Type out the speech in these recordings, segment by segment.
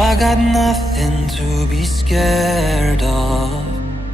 I got nothing to be scared of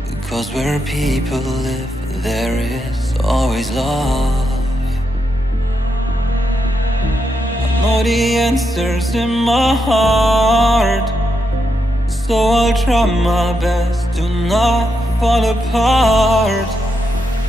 Because where people live there is always love. I know the answers in my heart So I'll try my best to not fall apart.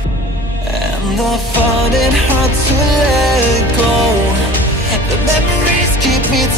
And I find it hard to let go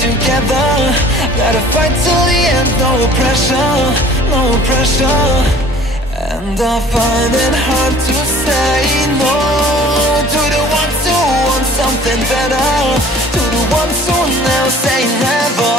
together. Gotta fight till the end, no pressure, no pressure. And I find it hard to say no. To the ones who want something better. To the ones who never say never.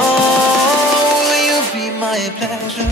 Will you be my pleasure?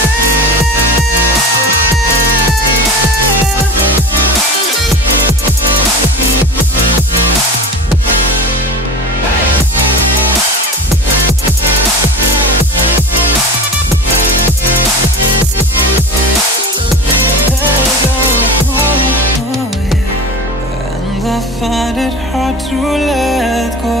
Hard to let go.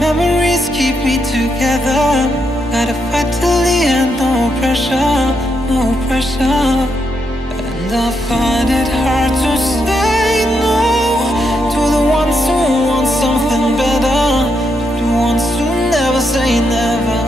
Memories keep me together. Gotta fight till the end, no pressure, no pressure. And I find it hard to say no to the ones who want something better, the ones who never say never.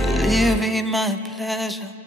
Will you be my pleasure?